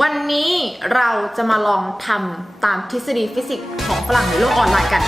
วันนี้เราจะมาลองทำตามทฤษฎีฟิสิกส์ของฝรั่งในโลกออนไลน์กัน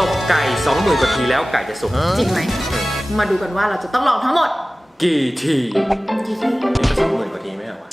ตบไก่สองหมื่นกว่าทีแล้วไก่จะสุกจริงไหม มาดูกันว่าเราจะต้องลองทั้งหมด กี่ทีกี่ทีนี่ก็สองหมื่นกว่าทีไม่เหรอวะ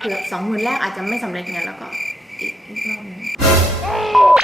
เผื่อสองหมื่นแรกอาจจะไม่สำเร็จไงแล้วก็อีกอีกรอบหนึง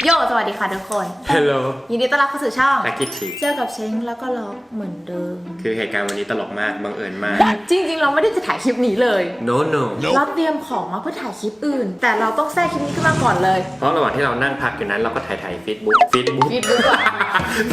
โยสวัสดีค่ะทุกคนฮัลโหลยินดีต้อนรับเข้าสู่ช่องแพ็กกี้ทีเจอกับเช้งแล้วก็ล็อกเหมือนเดิม คือเหตุการณ์วันนี้ตลกมาก บังเอิญมาก จริง ๆ เราไม่ได้จะถ่ายคลิปนี้เลย no no เราเตรียมของมาเพื่อถ่ายคลิปอื่น แต่เราต้องแทรกคลิปนี้ขึ้นมาก่อนเลย เพราะระหว่างที่เรานั่งพักอยู่นั้นเราก็ถ่ายถ่ายเฟซบุ๊กเฟซบุ๊ก Facebook อะ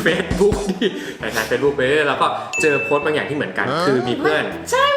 เฟซบุ๊กดิถ่ายถ่ายเฟซบุ๊กไปเรื่อยๆแล้วก็เจอโพสต์บางอย่างที่เหมือนกัน คือมีเพื่อน ใช่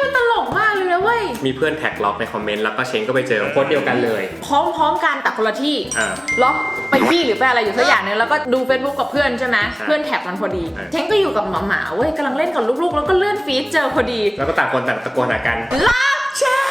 มันตลกมาก เลยนะเว้ย มีเพื่อนแท็กล็อกในคอมเมนต์แล้วก็เชงก็ไปเจอโพสต์เดียวกันเลย พร้อมๆกันแต่คนละที่ อ่า ล็อกไปบี้หรือไปอะไรอยู่สักอย่างหนึงแล้วก็ดู Facebook กับเพื่อนใช่ไหมใช่เพื่อนแท็กมันพอดีเออ เช้งก็อยู่กับหมาหมาๆเว้ยกำลังเล่นกับลูกๆ แล้วก็เลื่อนฟีดเจอพอดีแล้วก็ต่างคนต่างตะโกนหากันล็อกแชร์ตกไก่กัน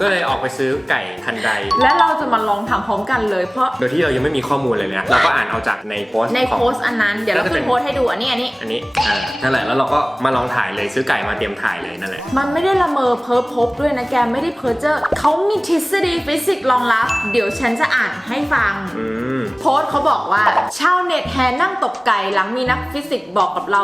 ก็เลยออกไปซื้อไก่ทันใด และเราจะมาลองทำพร้อมกันเลยเพราะโดยที่เรายังไม่มีข้อมูลเลยนะเราก็อ่านเอาจากในโพสต์ในของ โพสต์อันนั้นเดี๋ยวเราก็จะเป็ขึ้นนโพสต์ให้ดูอันนี้อันนี้ อันนี้อ่านั่นแหละแล้วเราก็มาลองถ่ายเลยซื้อไก่มาเตรียมถ่ายเลยนั่นแหละ มันไม่ได้ละเมอเพ้อพบด้วยนะแกไม่ได้เพ้อเจอเขามีทฤษฎีฟิสิกส์รองรับ เดี๋ยวฉันจะอ่านให้ฟัง อืม โพสต์เขาบอกว่าชาวเน็ตแฮนั่งตกไก่หลังมีนักฟิสิกส์บอกกับเรา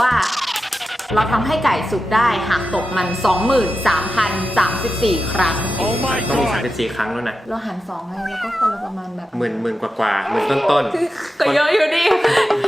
ว่า เราทำให้ไก่สุกได้หากตกมัน 23,034 ครั้งต้องมี34 ครั้งแล้วนะเราหันสองไงแล้วก็คนละประมาณแบบหมื่นหมื่นกว่ากว่าหมื่นต้นต้นก็เยอะอยู่ดิ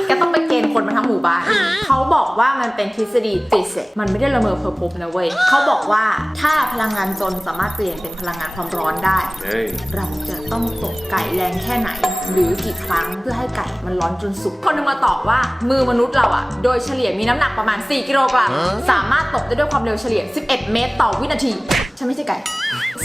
แกต้องไปเกณฑ์คนมาทั้งหมู่บ้านเขาบอกว่ามันเป็นทฤษฎีฟิสิกส์มันไม่ได้ละเมอเพ้อพบนะเว้ยเขาบอกว่าถ้าพลังงานจนสามารถเปลี่ยนเป็นพลังงานความร้อนได้เฮ้ยเราจะต้องตกไก่แรงแค่ไหน หรือกี่ครั้งเพื่อให้ไก่มันร้อนจนสุกคนหนึงมาตอบว่ามือมนุษย์เราอะโดยเฉลี่ยมีน้ำหนักประมาณ 4 กิโลกรัมสามารถตกได้ด้วยความเร็วเฉลี่ย 11 เมตรต่อวินาที ฉันไม่ใช่ไก่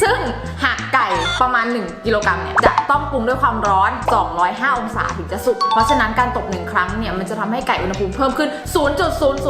ซึ่งหากไก่ประมาณ 1 กิโลกรัมเนี่ยจะต้องปรุงด้วยความร้อน 205 องศาถึงจะสุก เพราะฉะนั้นการตกหนึ่งครั้งเนี่ยมันจะทำให้ไก่อุณหภูมิเพิ่มขึ้น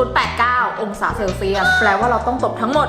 0.0089 องศาเซลเซียส แปลว่าเราต้องตกทั้งหมด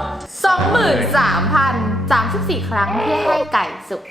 23,034 ครั้งเพื่อให้ไก่สุก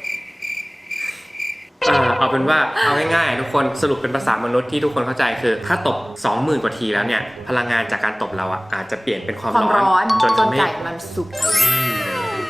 อ่าเอาเป็นว่าเอาง่ายๆ ทุกคนสรุปเป็นภาษามนุษย์ที่ทุกคนเข้าใจคือ ถ้าตบ 20,000 กว่าทีแล้วเนี่ย พลังงานจากการตบเราอะอาจจะเปลี่ยนเป็นความความร้ร้ออนนจนจนทำให้ไก่มันสุก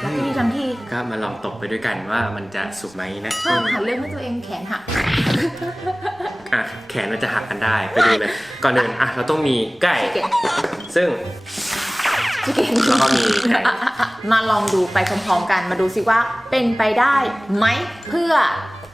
แล้วที่นี่ทั้งที่ก็มาลองตบไปด้วยกันว่ามันจะสุกไหมนะชอบหาเรื่องให้ตัวเองแขนหัก อะแขนมันจะหักกันได้ไปดูเลย ก่อนอื่นอะเราต้องมีไก่ชิเกนซึ่ง ชิเกนแล้วก็มีไก่ มาลองดูไปพร้อมๆกันมาดูสิว่าเป็นไปได้ไหมเพื่อ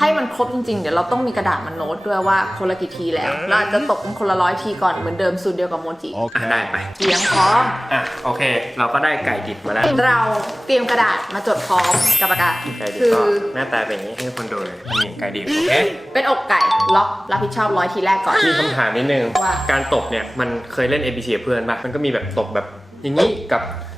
ให้มันครบจริงๆ เดี๋ยวเราต้องมีกระดาษมาโน้ตด้วยว่าคนละกี่ทีแล้วเราอาจจะตกกันคนละร้อยทีก่อนเหมือนเดิมสูตรเดียวกับโมจิอะได้ไปเสียงพร้อม อะโอเค เราก็ได้ไก่ดิบมาแล้ว เราเตรียมกระดาษมาจดพร้อมกับปากกาไก่ดิบคืก็อหน้าตาเป็นอย่างนี้ให้ทุกคนดูเลยนี่ไก่ดิบโอเค เป็นอกไก่ล็อกรับผิดชอบร้อยทีแรกก่อน มีคำถามนิดนึงว่า การตบเนี่ยมันเคยเล่น ABC กับเพื่อนปะมันก็มีแบบตบแบบอย่างนี้กับ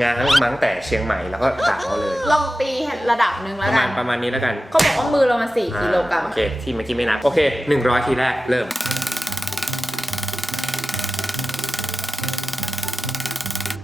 ง้างมั้งแต่เชียงใหม่แล้วก็ด่าเขาเลย ลองตีให้ระดับหนึ่งปแล้วระกัมานณประมาณนี้แล้วกันเขาบอกว่ามือเรามาสี่กิโลกรัมอ่าโอเค ที่เมื่อกี้ไม่นับ โอเค 100 ทีแรก เริ่ม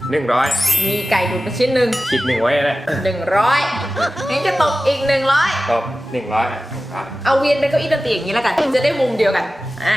100มีไก่ดูดมาชิ้นหนึ่งคิดหนึ่งไว้เลยหนึ่งร้อยงั้นจะตกอีกหนึ่งร้อยตบ100อะ100เอาเวียนเป็นเก้าอี้ดนตรีอย่างนี้แล้วกัน จะได้มุมเดียวกันอะ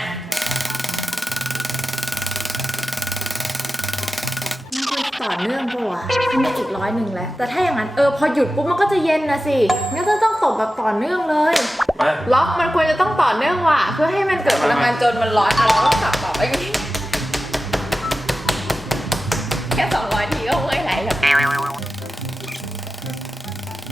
เนื่องปะวะอันนี้อีกร้อยหนึ่งแล้ว แต่ถ้าอย่างนั้นเออพอหยุดปุ๊บมันก็จะเย็นนะสิงั้นจะต้องตบแบบต่อเนื่องเลย มา ล็อกมันควรจะต้องต่อเนื่องว่ะเพื่อให้มันเกิดพลังงานจนมันร้อนอะเราก็กลับต่อไปอย่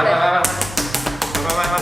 ต่อเลยมามามามามา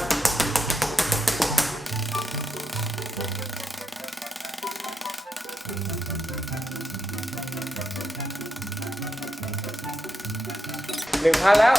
หนึ่งพันแล้ว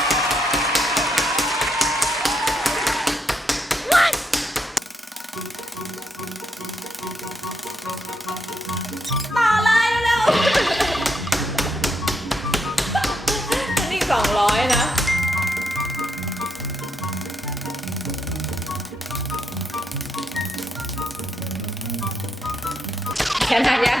แค่นั้นยัง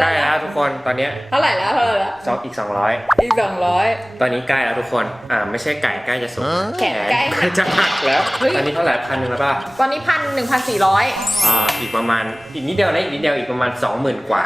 ใกล้แล้วทุกคนตอนเนี้ยเท่าไหร่แล้วเท่าไหร่แล้วสองอีก 200 อีกสองร้อย ตอนนี้ใกล้แล้วทุกคน อ่าไม่ใช่ไก่ใกล้จะสุกแขนใกล้หักจะหักแล้ว เฮ้ย ตอนนี้เท่าไหร่พันหนึ่งแล้วป่ะ ตอนนี้พันหนึ่งพันสี่ร้อยอ่า อีกประมาณอีกนิดเดียวนะอีกนิดเดียวอีกประมาณ 20,000 กว่า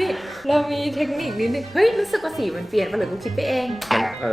นี่เรามีเทคนิคนิดนึงเฮ้ยรู้สึกว่าสีมันเปลี่ยนไปหรือกูคิดไปเอง มันเอ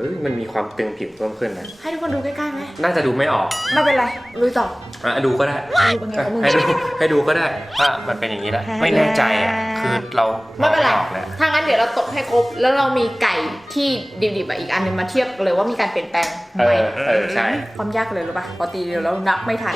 อมันมีความตึงผิวเพิ่มขึ้นนะให้ทุกคนดูใกล้ๆไหมน่าจะดูไม่ออกไม่เป็นไรลุยต่ออะดูก็ได้ ดูเป็นไงของมึง ให้ดูให้ดูก็ได้ถ้ามันเป็นอย่างนี้แหละไม่แน่ใจอะคือเราไม่เป็นไร ออกแล้ว ถ้างั้นเดี๋ยวเราตกให้ครบ แล้วเรามีไก่ที่ดิบๆอะอีกอันหนึงมาเทียบกันเลยว่ามีการเปลี่ยนแปลงเอไหมอเออใช่ ความยากเลยรู้ป่ะ พอตีเดียวแล้วนับไม่ทัน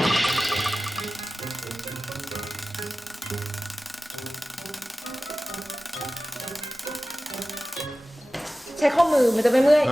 ช้ข้อมือมันจะไม่เมื่อย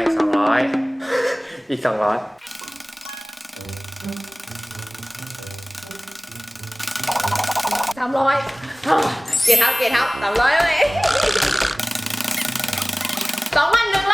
อีกสองร้อยอีกสองร้อยสามร้อยเกียร์เท้าเกียร์เท้าสามร้อยเลยสองพันหนึ่ง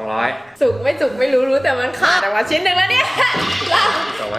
200 สุกไม่สุกไม่รู้รู้แต่มันขาดออกมาชิ้นหนึ่งแล้วเนี่ย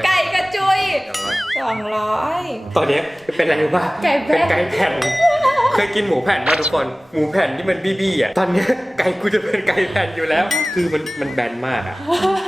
ไก่กระจุยสองร้อยตอนนี้เป็นอะไรรู้ป่ะเป็นไก่แผ่นเคยกินหมูแผ่นมาทุกคนหมูแผ่นที่มันบี้ๆอะตอนนี้ไก่กูจะเป็นไก่แผ่นอยู่แล้ว คือมันมันแบนมากอะ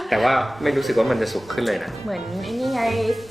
แต่ว่าไม่รู้สึกว่ามันจะสุกขึ้นเลยนะเหมือนไอ้นี่ไง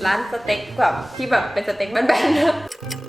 ร้านสเต็กแบบที่แบบเป็นสเต็กแบนๆ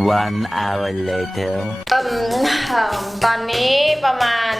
One hour later. เอิ่มตอนนี้ประมาณ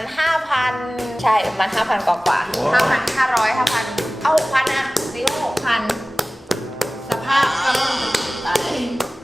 5,000 ใช่ประมาณ 5,000 กว่ากว่า5,000 500 5,000 เอา6,000นะนี่ก็6,000 สภาพก็เริ่มจะตาย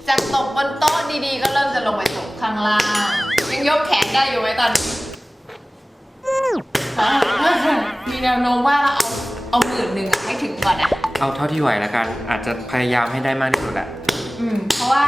จากตกบนโต๊ะดีๆ ก็เริ่มจะลงไปตกข้างล่าง ยังยกแขนได้อยู่ไหมตอนนี้มีแนวโน้มว่าเราเอาเอาหมื่นหนึ่งอะให้ถึงก่อนนะเอาเท่าที่ไหวแล้วกัน อาจจะพยายามให้ได้มากที่สุดแหละ อืม เพราะว่า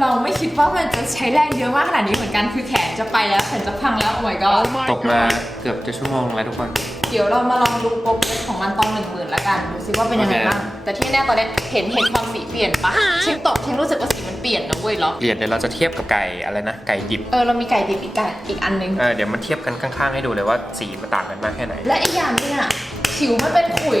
เราไม่คิดว่ามันจะใช้แรงเยอะมากขนาดนี้เหมือนกันคือแขนจะไปแล้วแขนจะพังแล้วโอ้ my god ตกมาเกือบจะชั่วโมงแล้วทุกคน เดี๋ยวเรามาลองดูโปรเกรสของมันตอนหนึ่งหมื่นละกันดูซิว่าเป็นยังไงโอเคบ้างแต่ที่แน่ตอนเนี้ยเห็นเห็นความสีเปลี่ยนปะชิมตกชิมรู้สึกว่าสีมันเปลี่ยนนะเว้ยเหรอเดี๋ยวเดี๋ยวเราจะเทียบกับไก่อะไรนะไก่ดิบเออเรามีไก่ดิบอีกไก่อีกอันนึงเออเดี๋ยวมันเทียบกันข้างๆให้ดูเลยว่าสีมันต่างกันมากแค่ไหน และอีกอย่างหนึงอะผิวมันเป็นขุย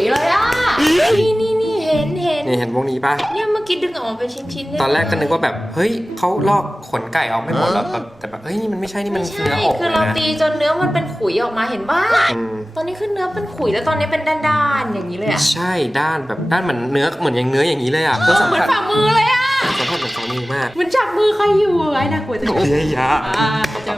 เลยอะนี่นี่นี่ เห็นเห็นนี่เห็นพวกนี้ป่ะเนี่ยเมื่อกี้ดึงออกมาเป็นชิ้นๆเนี่ยตอนแรกก็นึกว่าแบบเฮ้ยเขาลอกขนไก่ออกไม่หมดแล้วแต่แต่แบบเฮ้ยนี่มันไม่ใช่นี่มันไม่ใช่เนื้ออกคือเลยเรานะตีจนเนื้อมันเป็นขุยออกมาเห็นบ้าอืมตอนนี้คือเนื้อเป็นขุยแล้วตอนนี้เป็นด้านๆอย่างนี้เลยอะใช่ด้านแบบด้านเหมือนเนื้อเหมือนอย่างเนื้ออย่างนี้เลยอะเออเหมือนฝ่ามือเลยอะสัมผัสเหมือนฝ่ามือมากเหมือนจับมือใครอยู่ไอ้น่ากลัวจังเฮ้ยยาอ่าจับจับ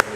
มื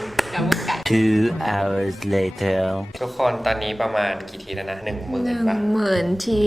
อไก่ Two hours later. ทุกคนตอนนี้ประมาณกี่ทีแล้วนะหนึ่งหมื่นหนึ่งป่ะหมื่นที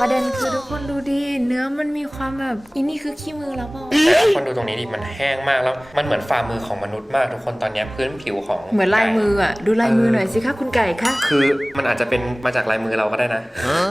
ประเด็นคือทุกคนดูดิเนื้อมันมีความแบบอีนี่คือขี้มือแล้วเปล่าแต่ทุกคนดูตรงนี้ดิมันแห้งมากแล้วมันเหมือนฝ่ามือของมนุษย์มากทุกคนตอนนี้พื้นผิวของเหมือนลายมืออะดูลายมือหน่อยสิคะคุณไก่คะคือมันอาจจะเป็นมาจากลายมือเราก็ได้นะ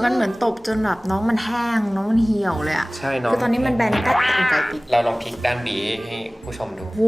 มันเหมือนตบจนแบบน้องมันแห้งน้องมันเหี่ยวเลยอะใช่เนาะคือตอนนี้มันแบนกัดคุณไก่ติดเราลองพลิกด้านบีให้ผู้ชมดูโห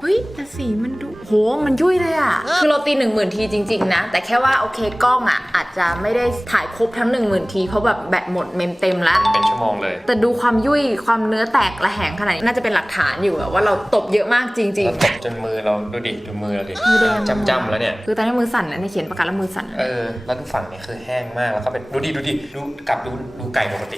เฮ้ยแต่สีมันดูโหมันยุ่ยเลยอะ คือเราตีหนึ่งหมื่นทีจริง ๆ นะ แต่แค่ว่าโอเคกล้องอะ อาจจะไม่ได้ถ่ายครบทั้งหนึ่งหมื่นที เพราะแบบแบตหมดเมมเต็มแล้ว เป็นชั่วโมงเลยเลยแต่ดูความยุ่ยความเนื้อแตกระแหงขนาดนี้น่าจะเป็นหลักฐานอยู่อะว่าเราตบเยอะมากจริง เราตบจนมือเราดูดิดูมือเราดิมือแดง จำจำๆแล้วเนี่ยๆคือตอนนี้มือสั่นนะในเขียนประกาศแล้วมือสั่นเออ แล้วดูฝั่งนี้คือแห้งมาก แล้วก็เป็นดูดิดูดิดูกลับดูดูไก่ปกติ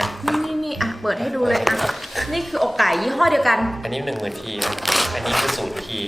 นะ นี่นี่นี่อะเปิดให้ดูเลยอะนี่คืออกไก่ยี่ห้อเดียวกันอันนี้หนึ่งหมื่นทีนะอันนี้คือศูนย์ที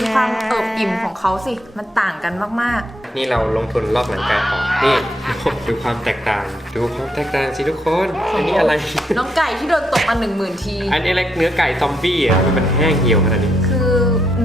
ดูความเอิบอิ่มของเขาสิ มันต่างกันมากนี่เราลงทุนลอกหนังไก่ออกนี่ดูความแตกต่าง ดูความแตกต่างสิทุกคน อันนี้อะไร ๆ น้องไก่ที่โดนตบมาหนึ่งหมื่นที อันนี้อะไรเนื้อไก่ซอมบี้อะมันแห้งเหี่ยวขนาดนี้ คือ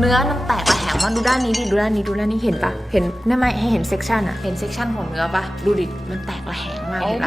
เนื้อมันแตกระแหมว่าดูด้านนี้ดิดูด้านนี้ดูด้านนี้เห็นปะเห็นไม่ไม่ให้เห็นเซกชันอะเห็นเซกชันของเนื้อปะดูดิมันแตกระแหงมากเลยนะ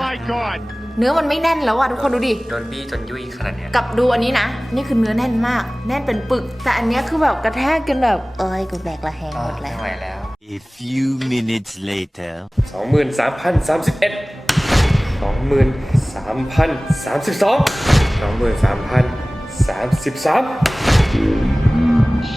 เนื้อมันไม่แน่นแล้วอะทุกคนดูดิโดนบี้จนยุ่ยขนาดนี้ยกับดูอันนี้นะนี่คือเนื้อแน่นมาก แน่นเป็นปึก แต่อันนี้คือแบบกระแทกกันแบบเอ้ยกูแตกระแหงหมดแล้วไม่ไหวแล้ว A few minutes later 23,031 23,032 23,033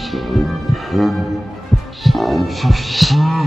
เอ็ดสองหมื่นสามพันสามสิบสองสองหมื่นสามพันสามสิบสาม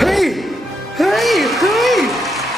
เฮ้ย เฮ้ย เฮ้ย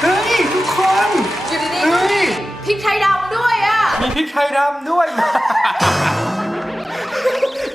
เฮ้ย ทุกคน อยู่ดีเฮ้ย ๆพริกไทยดำด้วยอะมีพริกไทยดำด้วย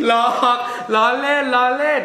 ล้อกล้อเล่นล้อเล่น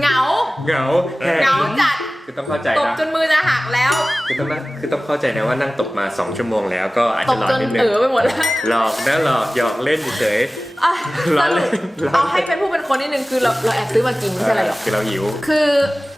เหงา เหงาแหกเหงาจัด คือต้องเข้าใจตบนะจนมือจะหักแล้ว คือต้องนะคือต้องเข้าใจนะว่านั่งตบมา 2 ชั่วโมงแล้วก็อาจตจะบหลอจกนนิดนึเองอไปหมดแล้ว หลอกนะหลอกหยอกเล่นเฉย อะล้อสเล่รุนปล้อเล่นเอาให้เป็นผู้เป็นคนนิดนึงคือเราเราแอบซื้อมากินไม่ใช่อะไรหรอก คือเราหิว คือ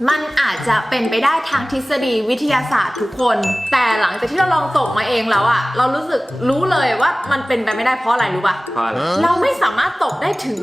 มันอาจจะเป็นไปได้ทางทฤษฎีวิทยาศาสตร์ทุกคน แต่หลังจากที่เราลองตกมาเองแล้วอะเรารู้สึกรู้เลยว่ามันเป็นไปไม่ได้เพราะอะไรรู้ป่ะ เพราะอะไร เราไม่สามารถตกได้ถึง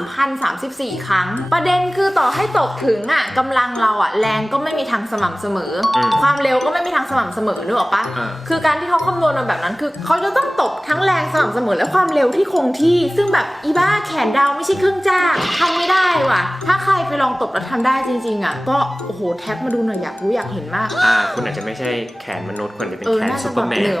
23,034 ครั้ง ประเด็นคือต่อให้ตกถึงอะกำลังเราอะแรงก็ไม่มีทางสม่ำเสมออมความเร็วก็ไม่มีทางสม่ำเสมอนึกออกปะอ่า คือการที่เขาคำนวณมาแบบนั้นคือเขาจะต้องตกทั้งแรงสม่ำเสมอและความเร็วที่คงที่ซึ่งแบบอีบ้าแขนดาวไม่ใช่เครื่องจ้างทำไม่ได้ว่ะ ถ้าใครไปลองตกแล้วทำได้จริง ๆ อะ ก็โอ้โหแท็กมาดูหน่อยอยากรู้อยากเห็นมาก อ่าคุณอาจจะไม่ใช่แขนมนุษย์คนจะเป็นเออแขนน่าซูจะเปอแบร์บแมเหนืนอ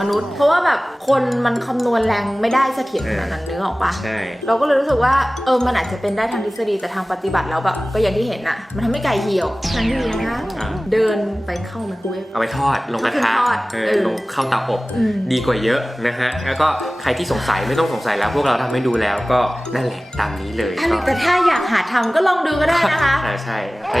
มนุษย์ เพราะว่าแบบคนมันคำนวณแรงไม่ได้เสถียรขนาดนั้นเนื้อออกปะ ใช่ เราก็เลยรู้สึกว่าเออมันอาจจะเป็นได้ทางทฤษฎีแต่ทางปฏิบัติแล้วแบบก็อย่างที่เห็นอะมันทำให้ไก่เหี่ยวทางที่ดีนะคะอ่า เดินไปเข้าไมโครเวฟ เอาไปทอดลงกระทะทอดเอเอออลงเข้าเตาอบอืม ดีกว่าเยอะนะฮะ แล้วก็ใครที่สงสัยไม่ต้องสงสัยแล้วพวกเราทำให้ดูแล้วก็นั่นแหละตามนี้เลยอันนี้ก็แต่ถ้าอยากหาทำก็ลองดูก็ได้นะคะอ่าใช่ถ้า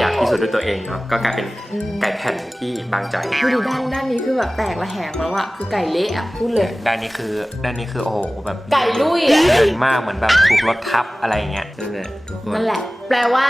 อยากพิสูจน์ด้วยตัวเองเนาะก็กลายเป็นอืมไก่แผ่นที่บางใจดูดิด้านด้านนี้คือแบบแตกระแหงแล้วอะคือไก่เละอะพูดเลยด้านนี้คือด้านนี้คือโอ้โหแบบไก่ลุยอะเยินมากเหมือนแบบถูกรถทับอะไรอย่างเงี้ยนั่นแหละทุกคนนั่นแหละ แปลว่า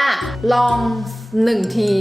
ลอง หนึ่งที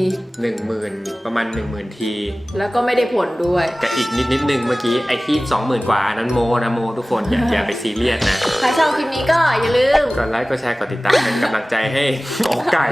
หนึ่งหมื่นประมาณหนึ่งหมื่นที แล้วก็ไม่ได้ผลด้วย กับอีกนิดนิดนึงเมื่อกี้ไอ้ที่สองหมื่นกว่าอันนั้นโมนะโมทุกคนอย่าอย่าไปซีเรียสนะ ใครชอบคลิปนี้ก็อย่าลืม กดไลค์กดแชร์กดติดตามเป็นกำลังใจให้ อกไก่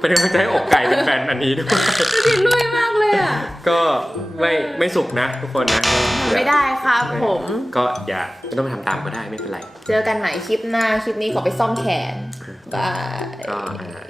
เป็นกำลังใจให้อกไก่เป็นแฟนอันนี้ด้วยดิลุยมากเลยอะก็ไม่ไม่สุกนะ ทุกคนนะไม่ได้ครับผม ก็อย่าไม่ต้องไปทำตามก็ได้ไม่เป็นไร เจอกันใหม่คลิปหน้าคลิปนี้ขอไปซ่อมแขนบายก็อ่าอ่า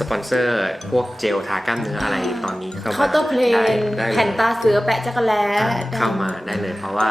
สปอนเซอร์พวกเจลทากล้ามเนื้ออะไรตอนนี้เข้ามาเคาน์เตอร์เพลได้นได้เลยแผ่นตาเสือแปะจักรแล้อ่าเข้ามาได้เลยเพราะว่า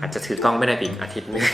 อาจจะถือกล้องไม่ได้อีกอาทิตย์นึง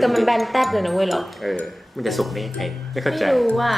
แต่มันแบนแตบเลยนะเว้ยเหรอเออมันจะสุกได้ยังไงไม่เข้าไม่ใจรู้ว่า